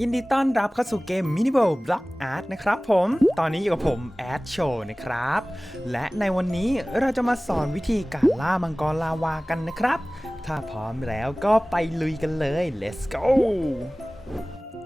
ยินดีต้อนรับเข้าสู่เกม m i n i v a l Block Art นะครับผม ตอนนี้อยู่กับผมแอดโชนะครับ และในวันนี้เราจะมาสอนวิธีการล่ามังกรลาวากันนะครับ ถ้าพร้อมแล้วก็ไปลุยกันเลย let's go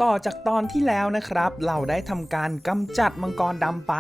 ต่อจากตอนที่แล้วนะครับ เราได้ทำการกำจัดมังกรดำไป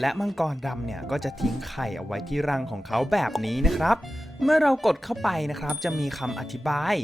และมังกรดำเนี่ยก็จะทิ้งไข่เอาไว้ที่รังของเขาแบบนี้นะครับ เมื่อเรากดเข้าไปนะครับ จะมีคำอธิบาย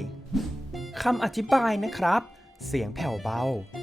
คำอธิบายนะครับ เสียงแผ่วเบา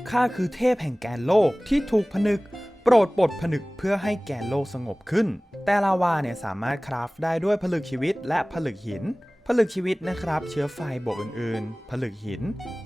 ข้าคือเทพแห่งแกนโลกที่ถูกผนึก โปรดปลดผนึกเพื่อให้แกนโลกสงบขึ้น แต่ลาวาเนี่ยสามารถคราฟได้ด้วยผลึกชีวิตและผลึกหิน ผลึกชีวิตนะครับ เชื้อไฟบวกอื่นๆ ผลึกหิน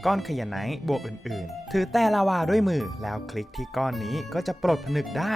ก้อนขยะไนบวกอื่นๆ ถือแต่ลาวาด้วยมือแล้วคลิกที่ก้อนนี้ก็จะปลดผนึกได้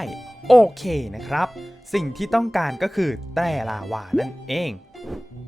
โอเคนะครับ สิ่งที่ต้องการก็คือแต่ลาวานั่นเอง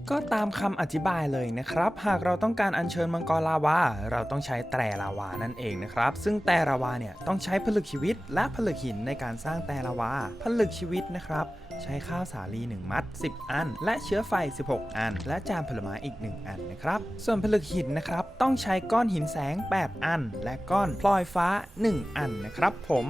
ก็ตามคำอธิบายเลยนะครับ หากเราต้องการอัญเชิญมังกรลาวา เราต้องใช้แตรลาวานั่นเองนะครับ ซึ่งแตรลาวาเนี่ยต้องใช้ผลึกชีวิต และผลึกหินในการสร้างแตรลาวา ผลึกชีวิตนะครับใช้ข้าวสาลี 1 มัด 10 อัน และเชื้อไฟ 16 อัน และจานผลไม้อีก 1 อันนะครับ ส่วนผลึกหินนะครับ ต้องใช้ก้อนหินแสง 8 อัน และก้อนพลอยฟ้า 1 อันนะครับผม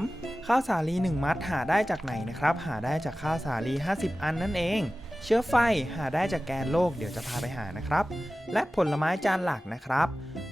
ข้าวสาลี 1 มัดหาได้จากไหนนะครับ หาได้จากข้าวสาลี 50 อันนั่นเอง เชื้อไฟหาได้จากแกนโลกเดี๋ยวจะพาไปหานะครับ และผลไม้จานหลักนะครับ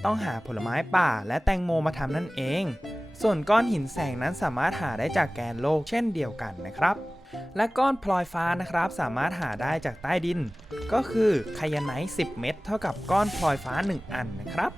ต้องหาผลไม้ป่าและแตงโมมาทำนั่นเอง ส่วนก้อนหินแสงนั้นสามารถหาได้จากแกนโลกเช่นเดียวกันนะครับ และก้อนพลอยฟ้านะครับ สามารถหาได้จากใต้ดิน ก็คือไคยาไนท์10 เม็ดเท่ากับก้อนพลอยฟ้า 1 อันนะครับ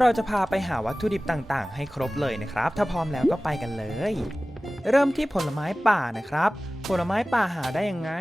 เราจะพาไปหาวัตถุดิบต่างๆ ให้ครบเลยนะครับ ถ้าพร้อมแล้วก็ไปกันเลย เริ่มที่ผลไม้ป่านะครับ ผลไม้ป่าหาได้ยังไง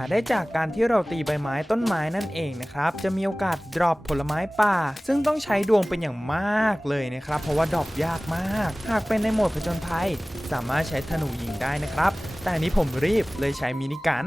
าได้จากการที่เราตีใบไม้ต้นไม้นั่นเองนะครับ จะมีโอกาสดรอปผลไม้ป่า ซึ่งต้องใช้ดวงเป็นอย่างมากเลยนะครับ เพราะว่าดรอปยากมาก หากเป็นในโหมดผจญภัย สามารถใช้ธนูยิงได้นะครับ แต่อันนี้ผมรีบเลยใช้มินิกัน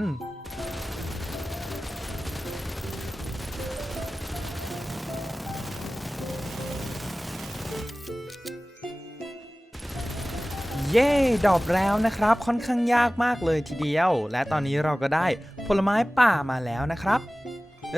เย่ดอปแล้วนะครับ ค่อนข้างยากมากเลยทีเดียว และตอนนี้เราก็ได้ผลไม้ป่ามาแล้วนะครับ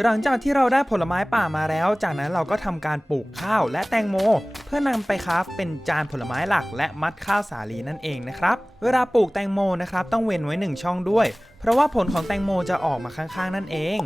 หลังจากที่เราได้ผลไม้ป่ามาแล้ว จากนั้นเราก็ทำการปลูกข้าวและแตงโม เพื่อนำไปคราฟเป็นจานผลไม้หลัก และมัดข้าวสาลีนั่นเองนะครับ เวลาปลูกแตงโมนะครับต้องเว้นไว้หนึ่งช่องด้วย เพราะว่าผลของแตงโมจะออกมาข้างๆ นั่นเอง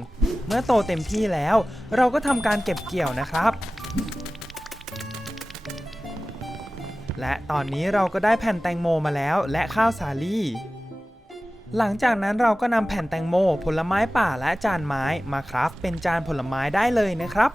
เมื่อโตเต็มที่แล้ว เราก็ทำการเก็บเกี่ยวนะครับ และตอนนี้เราก็ได้แผ่นแตงโมมาแล้ว และข้าวสาลี่ หลังจากนั้นเราก็นำแผ่นแตงโม ผลไม้ป่าและจานไม้มาคราฟเป็นจานผลไม้ได้เลยนะครับ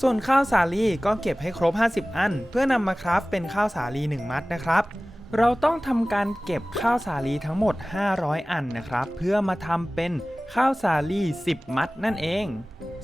ส่วนข้าวสาลีก็เก็บให้ครบ 50 อัน เพื่อนำมาคราฟเป็นข้าวสาลี1มัดนะครับเราต้องทำการเก็บข้าวสาลีทั้งหมด 500 อันนะครับ เพื่อมาทำเป็นข้าวสาลี 10 มัดนั่นเอง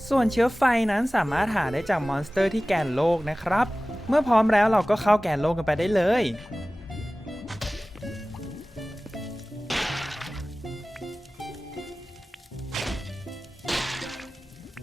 ส่วนเชื้อไฟนั้นสามารถหาได้จากมอนสเตอร์ที่แกนโลกนะครับ เมื่อพร้อมแล้วเราก็เข้าแกนโลกกันไปได้เลย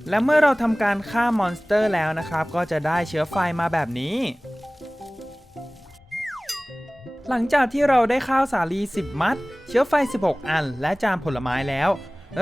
และเมื่อเราทำการฆ่ามอนสเตอร์แล้วนะครับ ก็จะได้เชื้อไฟมาแบบนี้ หลังจากที่เราได้ข้าวสาลี 10 มัด เชื้อไฟ 16 อัน และจานผลไม้แล้ว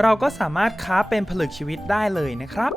เราก็สามารถค้าเป็นผลึกชีวิตได้เลยนะครับ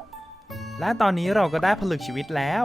และตอนนี้เราก็ได้ผลึกชีวิตแล้ว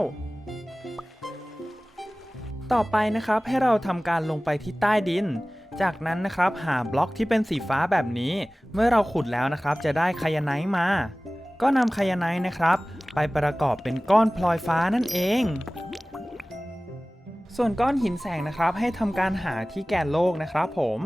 ต่อไปนะครับให้เราทำการลงไปที่ใต้ดิน จากนั้นนะครับหาบล็อกที่เป็นสีฟ้าแบบนี้ เมื่อเราขุดแล้วนะครับจะได้ไคยาไนท์มา ก็นำไคยาไนท์นะครับ ไปประกอบเป็นก้อนพลอยฟ้านั่นเอง ส่วนก้อนหินแสงนะครับให้ทำการหาที่แกนโลกนะครับผม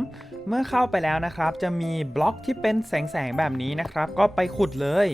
เมื่อเข้าไปแล้วนะครับ จะมีบล็อกที่เป็นแสงแสงแบบนี้นะครับ ก็ไปขุดเลย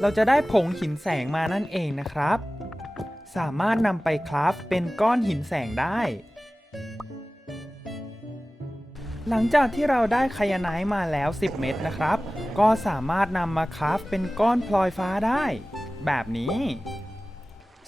เราจะได้ผงหินแสงมานั่นเองนะครับ สามารถนำไปคราฟเป็นก้อนหินแสงได้ หลังจากที่เราได้ไคยาไนท์มาแล้ว 10 เม็ดนะครับ ก็สามารถนำมาคราฟเป็นก้อนพลอยฟ้าได้ แบบนี้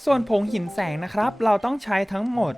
ส่วนผงหินแสงนะครับ เราต้องใช้ทั้งหมด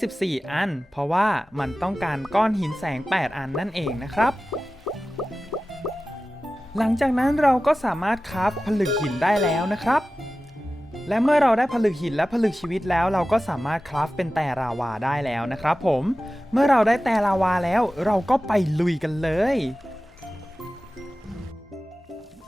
24 อัน เพราะว่ามันต้องการก้อนหินแสง 8 อันนั่นเองนะครับหลังจากนั้นเราก็สามารถคราฟผลึกหินได้แล้วนะครับ และเมื่อเราได้ผลึกหินและผลึกชีวิตแล้วเราก็สามารถคราฟเป็นแต่ลาวาได้แล้วนะครับผม เมื่อเราได้แต่ลาวาแล้วเราก็ไปลุยกันเลย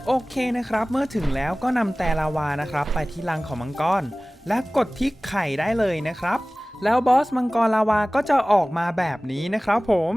โอเคนะครับ เมื่อถึงแล้วก็นำแต่ลาวานะครับ ไปที่รังของมังกร และกดที่ไข่ได้เลยนะครับ แล้วบอสมังกรลาวาก็จะออกมาแบบนี้นะครับผม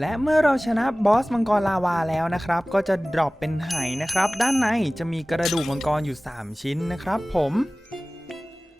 และเมื่อเราชนะบอสมังกรลาวาแล้วนะครับ ก็จะดรอปเป็นไหนะครับ ด้านในจะมีกระดูกมังกรอยู่ 3 ชิ้นนะครับ ผม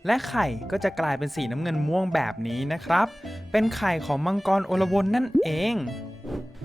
และไข่ก็จะกลายเป็นสีน้ำเงินม่วงแบบนี้นะครับ เป็นไข่ของมังกรโอลวนนั่นเอง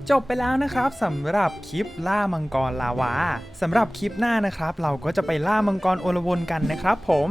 จบไปแล้วนะครับสำหรับคลิปล่ามังกรลาวาสำหรับคลิปหน้านะครับ เราก็จะไปล่ามังกรโอลวนกันนะครับ ผม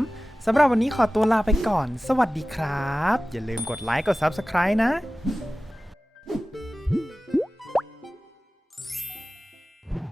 สำหรับวันนี้ขอตัวลาไปก่อน สวัสดีครับ อย่าลืมกดไลค์กด Subscribe นะ